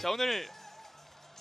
자 오늘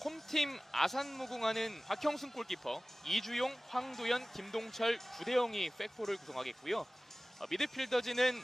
홈팀 아산무궁화는 박형순 골키퍼, 이주용, 황도현, 김동철, 구대영이 백포를 구성하겠고요. 어, 미드필더진은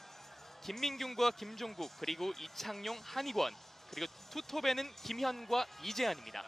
김민균과 김종국 그리고 이창용, 한희권 그리고 투톱에는 김현과 이재한입니다.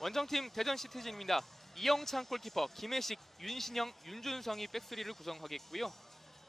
원정팀 대전 시티즌입니다. 이영찬 골키퍼, 김혜식, 윤신영, 윤준성이 백스리를 구성하겠고요.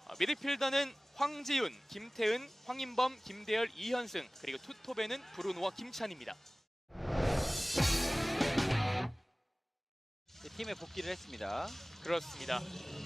어, 미드필더는 황지훈, 김태은, 황인범, 김대열, 이현승 그리고 투톱에는 브루노와 김찬입니다. 팀에 복귀를 했습니다. 그렇습니다.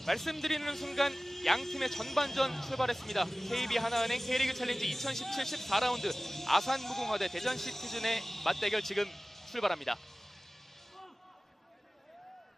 말씀드리는 순간 양 팀의 전반전 출발했습니다. KB 하나은행 K리그 챌린지 2017 14라운드 아산 무궁화 대 대전 시티즌의 맞대결 지금 출발합니다.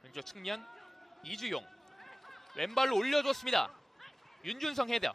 왼쪽 측면 이주용 왼발로 올려줬습니다. 윤준성 헤더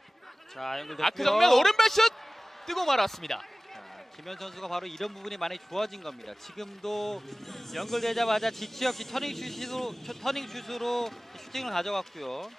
자 연결됐고요. 아크 정면 오른발 슛 뜨고 말았습니다. 자, 김현 선수가 바로 이런 부분이 많이 좋아진 겁니다. 지금도 연결되자마자 지치 없이 터닝 슛으로 터닝 슛으로 슈팅을 가져갔고요.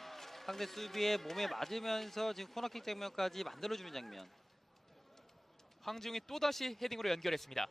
상대 수비의 몸에 맞으면서 지금 코너킥 장면까지 만들어주는 장면. 황지웅이 또다시 헤딩으로 연결했습니다.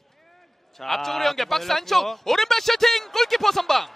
자, 앞쪽으로 연결 박스 열렸고요. 안쪽 오른발 슈팅 골키퍼 선방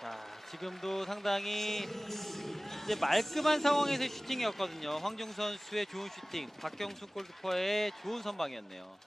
자, 지금도 상당히 이제 말끔한 상황에서 슈팅이었거든요. 황중 선수의 좋은 슈팅, 박경수 골키퍼의 좋은 선방이었네요.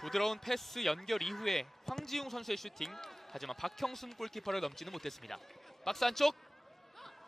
부드러운 패스 연결 이후에 황지웅 선수의 슈팅 하지만 박형순 골키퍼를 넘지는 못했습니다. 박스 안쪽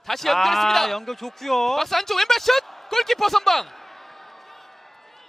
다시 연결했습니다. 자, 연결 좋고요. 박스 안쪽 왼발 슛 골키퍼 선방.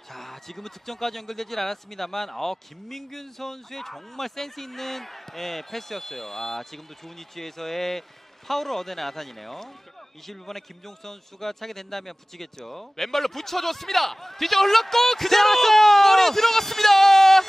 자, 지금은 득점까지 연결되질 않았습니다만 어, 김민균 선수의 정말 센스 있는 예, 패스였어요. 아, 지금도 좋은 위치에서의 파울을 얻어낸 아산이네요. 21번의 김종 선수가 차게 된다면 붙이겠죠. 왼발로 붙여줬습니다. 뒤져 흘렀고 그대로 들어갔어요! 골이 들어갔습니다.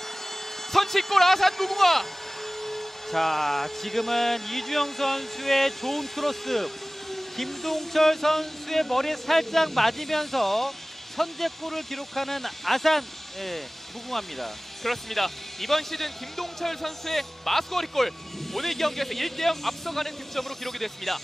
선취골 아산 무궁화. 자, 지금은 이주영 선수의 좋은 크로스, 김동철 선수의 머리에 살짝 맞으면서 선제골을 기록하는 아산 예, 무궁화입니다. 그렇습니다. 이번 시즌 김동철 선수의 마스거리골 오늘 경기에서 1대0 앞서가는 득점으로 기록이 됐습니다.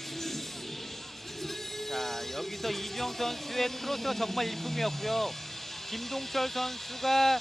자, 여기서 이주영 선수의 크로스가 정말 일품이었고요. 김동철 선수가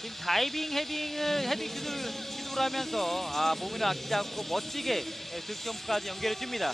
지금 다이빙 헤딩을 헤딩 슛을 시도를 하면서 아, 몸을 아끼지 않고 멋지게 예, 득점까지 연결해 줍니다.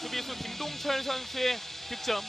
수비수 김동철 선수의 득점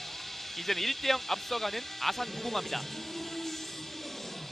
이제는 1대0 앞서가는 아산 무궁화입니다.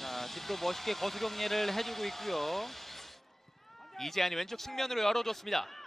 자, 집도 멋있게 거수 경례를 해주고 있고요. 이재한이 왼쪽 측면으로 열어줬습니다.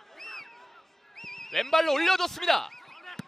왼발로 올려줬습니다.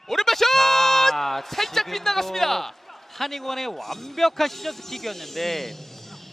오른발 슛! 아, 살짝 빗나갔습니다. 한익원의 완벽한 시저스킥이었는데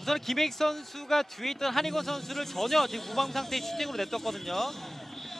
우선 김혜익 선수가 뒤에 있던 한익원 선수를 전혀 지금 무방 상태의 슈팅으로 냈었거든요.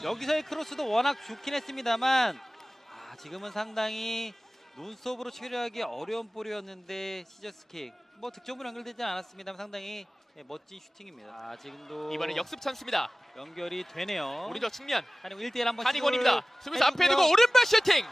여기서의 크로스도 워낙 좋긴 했습니다만 아, 지금은 상당히 논스톱으로 처리하기 어려운 볼이었는데 시저스킥 뭐 득점으로 연결되지 않았습니다만 상당히 예, 멋진 슈팅입니다. 아, 지금도 이번엔 역습 찬스입니다. 연결이 되네요. 오른쪽 측면 한익원 1대1 한번 한이권입니다. 수비수 앞에. 두고 오른발 슈팅!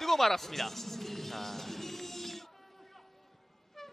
뜨고 말았습니다. 자,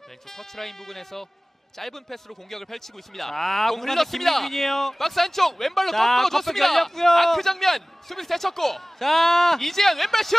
왼쪽 터치라인 부근에서 짧은 패스로 공격을 펼치고 있습니다. 자, 공 공간에 흘렀습니다. 김민균이에요. 박스 안쪽 왼발로 자, 꺾어줬습니다. 컵백 열렸고요. 아크 장면 수비수 대쳤고 자, 이재한 왼발 슛!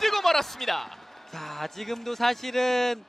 뜨고 말았습니다. 자, 지금도 사실은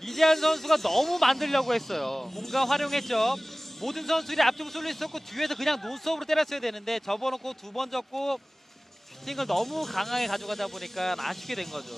이재한 선수가 너무 만들려고 했어요. 뭔가 활용했죠. 모든 선수들이 앞쪽으로 쏠려 있었고 뒤에서 그냥 논스톱으로 때렸어야 되는데 접어놓고 두 번 접고 슈팅을 너무 강하게 가져가다 보니까 아쉽게 된 거죠.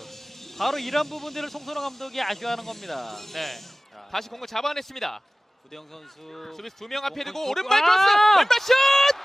바로 이런 부분들을 송선호 감독이 아쉬워하는 겁니다. 네, 자, 다시 공을 잡아냈습니다. 구대영 선수. 수비수 두 명 앞에 어, 두고 어, 오른발 아! 크로스 왼발 슛!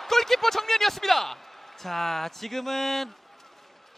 골키퍼 정면이었습니다. 자, 지금은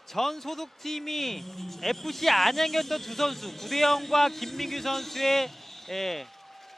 전 소속팀이 FC 안양이었던 두 선수 구대영과 김민규 선수의 예,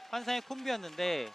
환상의 콤비였는데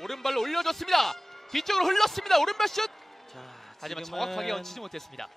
오른발로 올려줬습니다. 뒤쪽으로 흘렀습니다. 오른발 슛! 자, 하지만 정확하게 얹히지 못했습니다.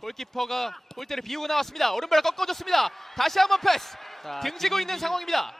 골키퍼가 골대를 비우고 나왔습니다. 오른발 꺾어줬습니다. 다시 한번 패스. 자, 등지고 있는 김민규- 상황입니다.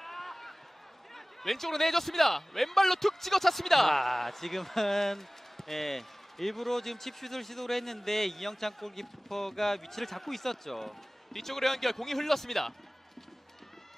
왼쪽으로 내줬습니다. 왼발로 툭 찍어 찼습니다. 자, 지금은 예, 일부러 지금 칩슛을 시도를 했는데 이영찬 골키퍼가 위치를 잡고 있었죠. 뒤쪽으로 연결 공이 흘렀습니다.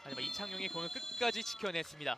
하지만 이창용이 공을 끝까지 지켜냈습니다.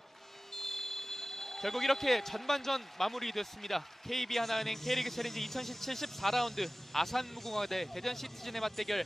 결국 이렇게 전반전 마무리됐습니다. KB 하나은행 K리그 챌린지 2017 14라운드 아산 무궁화 대 대전 시티즌의 맞대결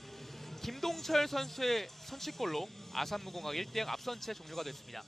김동철 선수의 선취골로 아산무공학 1대0 앞선 채 종료가 됐습니다.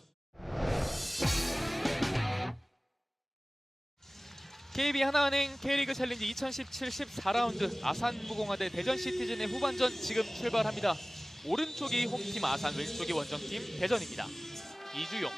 KB 하나은행 K리그 챌린지 2017 14라운드 아산무공화대 대전시티즌의 후반전 지금 출발합니다. 오른쪽이 홈팀 아산, 왼쪽이 원정팀 대전입니다. 이주용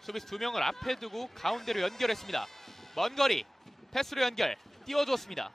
수비수 두 명을 앞에 두고 가운데로 연결했습니다. 먼 거리 패스로 연결 띄워줬습니다.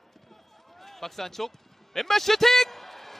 박스 안쪽 왼발 슈팅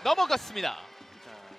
넘어갔습니다.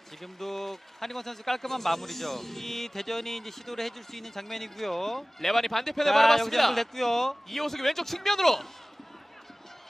자, 지금도 한희건 선수 깔끔한 마무리죠. 이 대전이 이제 시도를 해줄 수 있는 장면이고요. 레반이 반대편에 자, 바라봤습니다. 됐고요. 이호석이 왼쪽 측면으로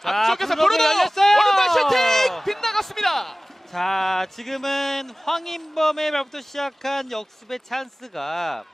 자, 앞쪽에서 브루노. 오른발 슈팅 빗나갔습니다. 자, 지금은 황인범의 발부터 시작한 역습의 찬스가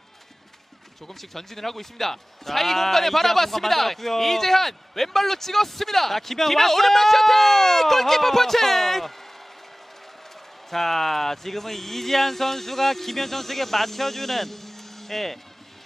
조금씩 전진을 하고 있습니다. 자, 사이 공간에 바라봤습니다. 이재한 왼발로 찍었습니다. 자, 김현 김현. 오른발 슈팅! 골키퍼 펀치! 자, 지금은 이지한 선수가 김현 선수에게 맞춰주는 예,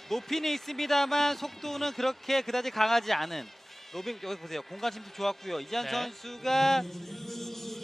높이는 있습니다만 속도는 그렇게 그다지 강하지 않은 로빙 여기 보세요. 공간 침투 좋았고요. 이지한 네. 선수가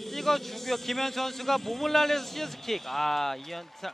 찍어주고요. 김현 선수가 몸을 날려서 시어스킥. 아, 이현창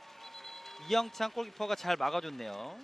이영창 골키퍼가 잘 막아줬네요.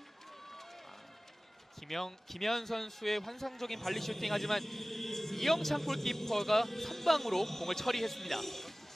김영 김현 선수의 환상적인 발리 슈팅 하지만 이영찬 골키퍼가 선방으로 공을 처리했습니다.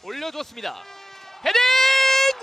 올려줬습니다. 헤딩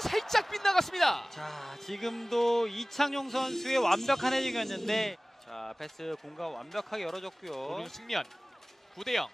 살짝 빗나갔습니다. 자, 지금도 이창용 선수의 완벽한 헤딩이었는데 자, 패스 공간 완벽하게 열어줬고요. 오른쪽 측면 9대 0.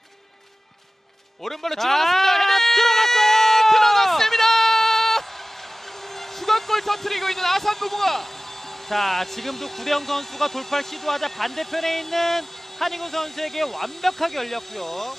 오른발로 자, 지나갔습니다. 헤딩 들어갔어요! 들어갔습니다. 추가골 터트리고 있는 아산 무궁화. 자, 지금도 구대영 선수가 돌파를 시도하자 반대편에 있는 한희구 선수에게 완벽하게 열렸고요.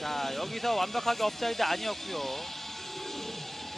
자, 여기서 완벽하게 업사이드 아니었고요.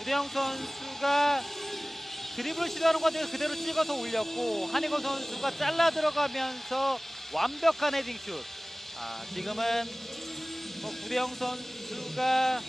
구대영 선수가 드리블 시도하는 과정에서 그대로 찍어서 올렸고 한희구 선수가 잘라 들어가면서 완벽한 헤딩슛. 아, 지금은 뭐 구대영 선수가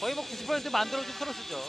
거의 뭐 90% 만들어준 크로스죠.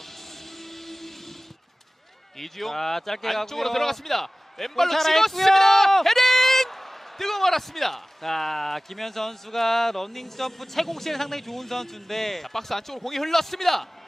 이주용 자, 짧게 안쪽으로 가고요. 들어갔습니다. 왼발로 골 찍었습니다. 헤딩 뜨거 말았습니다. 자, 김현 선수가 런닝 점프 채공시에 상당히 좋은 선수인데 자, 박스 안쪽으로 공이 흘렀습니다.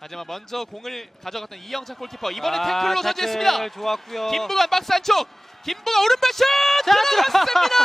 하지만 먼저 공을 가져갔던 이영찬 골키퍼 이번엔 아, 태클로 태클 전진했습니다. 좋았고요. 김부관 박스 안쪽 김부관 오른발 슛 자, 들어갔습니다.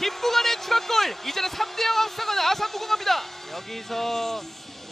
김부관의 추가골 이제는 3대 0 앞서가는 아산 무궁합니다. 여기서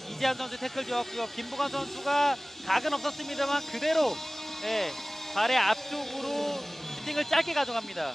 이재한 선수 태클 좋았고요. 김보관 선수가 각은 없었습니다만 그대로 예, 발의 앞쪽으로 슈팅을 짧게 가져갑니다.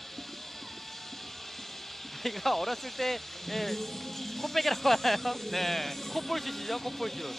저희가 어렸을 때 예, 콧백이라고 하나요? 네. 콧볼슛이죠, 콧볼슛.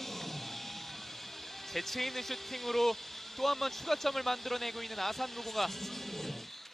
재치 있는 슈팅으로 또 한 번 추가점을 만들어내고 있는 아산 무궁화.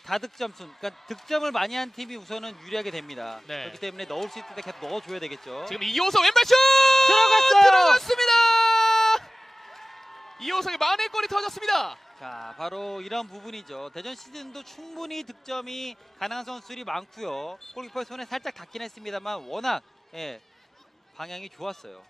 다득점순, 그러니까 득점을 많이 한 팀이 우선은 유리하게 됩니다. 네. 그렇기 때문에 넣을 수 있을 때 계속 넣어줘야 되겠죠. 지금 이호석 왼발 슛 들어갔어요! 들어갔습니다. 이호석의 만회골이 터졌습니다. 자, 바로 이런 부분이죠. 대전 시즌도 충분히 득점이 가능한 선수들이 많고요. 골키퍼의 손에 살짝 닿긴 했습니다만 워낙 예, 방향이 좋았어요.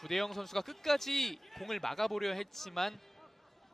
구대영 선수가 끝까지 공을 막아보려 했지만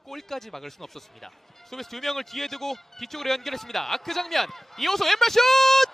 골까지 막을 수는 없었습니다. 수비수 두 명을 뒤에 두고 뒤쪽으로 연결했습니다. 아크 장면 이호석 왼발 슛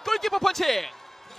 골키퍼 펀칭.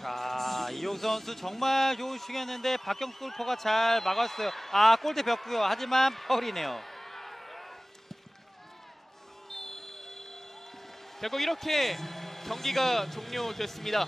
자, 이용 선수 정말 좋은 슛이었는데 박경수 골퍼가 잘 막았어요. 아, 골대 벽고요. 하지만 파울이네요. 결국 이렇게 경기가 종료됐습니다.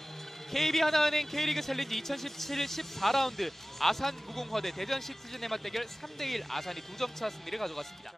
KB 하나은행 K리그 챌린지 2017 14라운드 아산 무궁화대 대전 시티즌의 맞대결 3대1 아산이 두점차 승리를 가져갔습니다.